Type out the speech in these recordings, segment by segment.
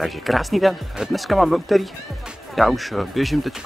Takže krásný den, dneska máme úterý, já už eh, běžím teď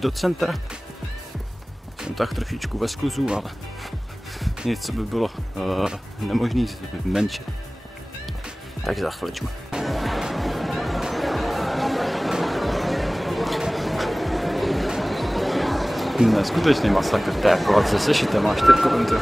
do centra, jsem tak trošičku ve skluzu, ale nic, co by bylo uh, nemožné menší. Takže za chviličku. Neskutečný masakr, to je jako se sešitem a čtyřkovým to.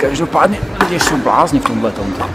Každopádně lidi jsou blázni v tomhle tomto.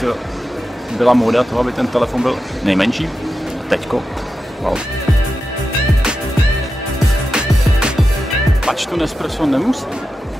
to byla móda toho, aby ten telefon byl nejmenší. A teďko, wow. Pač to Nespresso nemusí,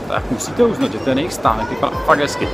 tak musíte uznat, že ten jejich stánek vypadá fakt hezky.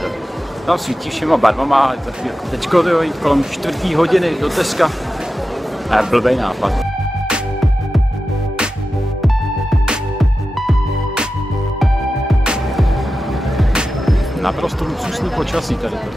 Tam svítí všema barvama, je to jako teďko to jít kolem čtvrtý hodiny do Teska. A blbej nápad. Naprosto luxusní počasí tady to.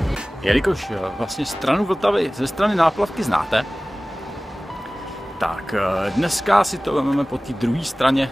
Jelikož eh, vlastně stranu Vltavy ze strany náplavky znáte, tak eh, dneska si to vezmeme po té druhé straně,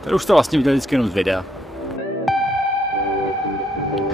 kterou jste vlastně viděli vždycky jenom z videa.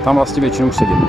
Tam vlastně většinou sedím.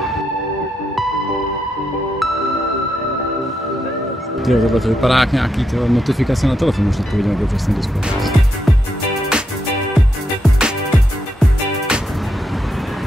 Jo, tohle to vypadá jak nějaký to notifikace na telefonu, možná to vidíme jako přesně displej.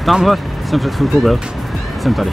Tamhle jsem před chvilkou byl, jsem tady.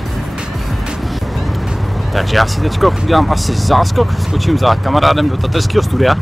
Takže já si teď udělám asi záskok, skočím za kamarádem do taterského studia.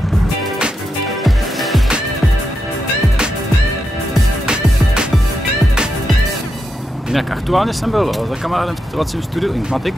Jinak aktuálně jsem byl za kamarádem v tetovacím studiu Inkmatic.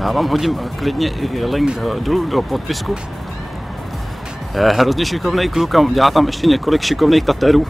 Já vám hodím klidně i link dolů do podpisku. Je hrozně šikovný kluk a dělá tam ještě několik šikovných taterů.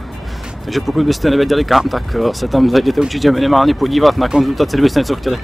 Takže pokud byste nevěděli kam, tak eh, se tam zajděte určitě minimálně podívat na konzultaci, kdybyste něco chtěli.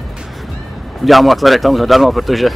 Udělám mu takhle reklamu zadarmo, protože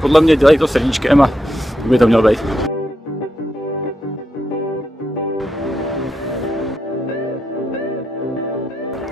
podle mě dělají to srdíčkem a by to mělo být.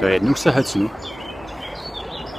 To jednou se hecnu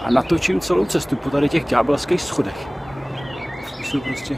a natočím celou cestu po tady těch ďábelských schodech. Jsou prostě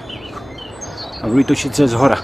a budu točit se z hora.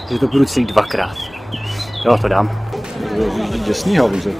Takže to budu celý dvakrát. Jo, to dám děsný haluze.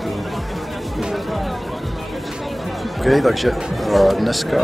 OK, takže eh, dneska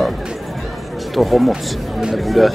toho moc nebude.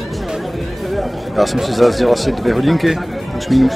Já jsem si zajezdil asi dvě hodinky, plus minus,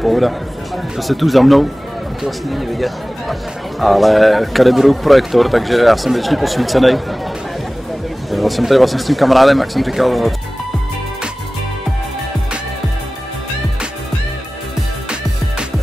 pohoda. To se tu za mnou, to vlastně není vidět. Ale budou projektor, takže já jsem většině posvícený. Já jsem tady vlastně s tím kamarádem, jak jsem říkal,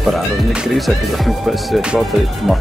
vypadá hrozně krys, jak to úplně světlo, tady tma.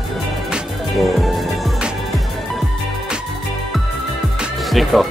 Slycho.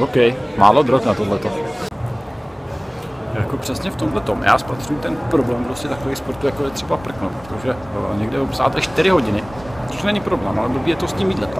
OK, málo drog na tohleto. Jako přesně v tomhle tom, já spatřuji ten problém prostě takových sportů, jako je třeba prknout, protože eh, někde obsáte 4 hodiny, což není problém, ale blbý je to s tím jídlem.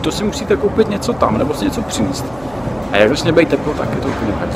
To si musíte koupit něco tam, nebo si něco přinést. A jak začne být teplo, tak je to úplně tak.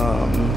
Um.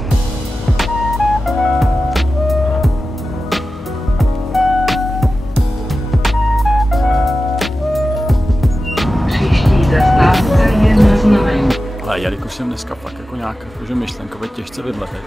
Ale jelikož jsem dneska fakt jako nějak jakože myšlenkově těžce vydlehlý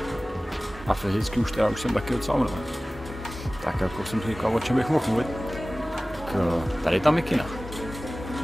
a fyzicky už teda už jsem taky docela unavený, tak jako jsem si říkal, o čem bych mohl mluvit, tak eh, tady ta mikina.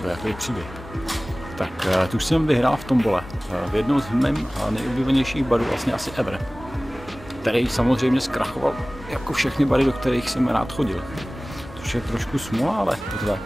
To je takový příběh. Tak uh, tu jsem vyhrál v tombole. Uh, v jednom z mým uh, nejoblíbenějších barů, vlastně asi ever. Který samozřejmě zkrachoval jako všechny bary, do kterých jsem rád chodil. Což je trošku smola, ale to tak.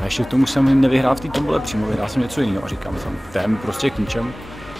A ještě k tomu jsem nevyhrál v té tombole přímo, vyhrál jsem něco jiného a říkám jsem, to je prostě k ničemu.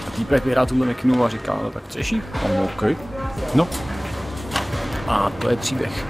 A týpek vyhrál tuhle mikinu a říká, no tak chceš jí? A OK. No. A to je příběh.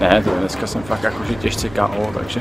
Ne, to dneska jsem fakt jakože těžce KO, takže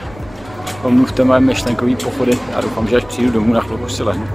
omluvte moje myšlenkový pochody. Já doufám, že až přijdu domů na chvilku si lehnu.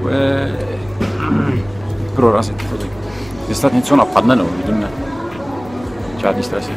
Bude prorazit. Jestli snad něco napadne, no, vidíme. Žádný stresy.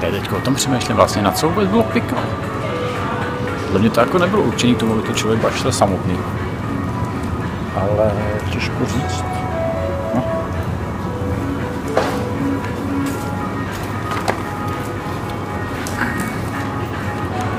Teď teďko o tom přemýšlím vlastně, na co vůbec bylo kliknout. Podle mě to jako nebylo určený k tomu, aby to člověk bašle samotný. Ale těžko říct.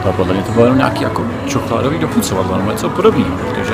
A podle mě to bylo jenom nějaký jako čokoládový dochucovadlo nebo něco podobného, protože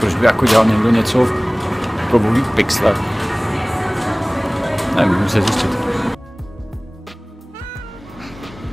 proč by jako dělal někdo něco kovový pixle? Nevím, můžu se zjistit.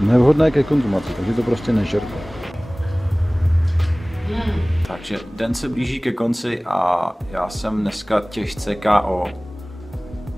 nevhodné ke konzumaci, takže to prostě nežerte. Takže den se blíží ke konci a já jsem dneska těžce KO.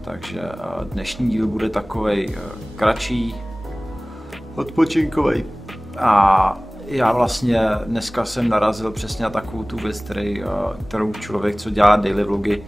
Takže eh, dnešní díl bude takový eh, kratší, odpočinkový. A já vlastně dneska jsem narazil přesně na takovou tu věc, který, eh, kterou člověk, co dělá daily vlogy,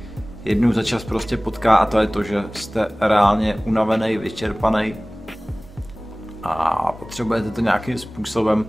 jednou za čas prostě potká a to je to, že jste reálně unavený, vyčerpaný a potřebujete to nějakým způsobem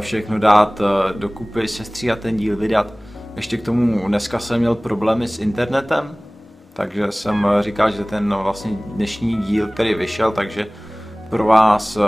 všechno dát dokupy, sestříhat ten díl, vydat. Ještě k tomu dneska jsem měl problémy s internetem, takže jsem říkal, že ten vlastně dnešní díl, který vyšel, takže pro vás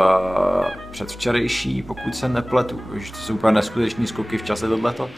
předvčerejší, pokud se nepletu, že to jsou úplně neskutečný skoky v čase tohleto,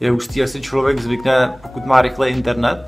je hustý, si člověk zvykne, pokud má rychlej internet,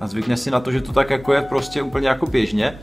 a zvykne si na to, že to tak jako je prostě úplně jako běžně,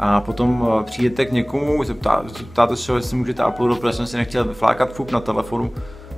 a potom přijdete k někomu, zeptáte se, jestli můžete uploadovat, protože jsem si nechtěl vyflákat fup na telefonu.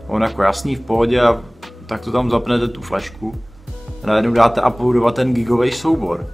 On jako jasný v pohodě a tak to tam zapnete tu flašku. A najednou dáte uploadovat ten gigový soubor.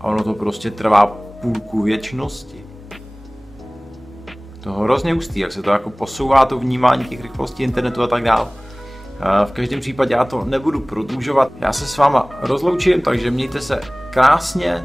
A ono to prostě trvá půlku věčnosti. To hrozně hustý, jak se to jako posouvá to vnímání těch rychlostí internetu a tak dále. V každém případě já to nebudu prodlužovat. Já se s váma rozloučím, takže mějte se krásně,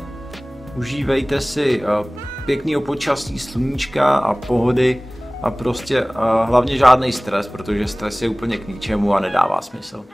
užívejte si eh, pěkný počasí, sluníčka a pohody a prostě eh, hlavně žádný stres, protože stres je úplně k ničemu a nedává smysl.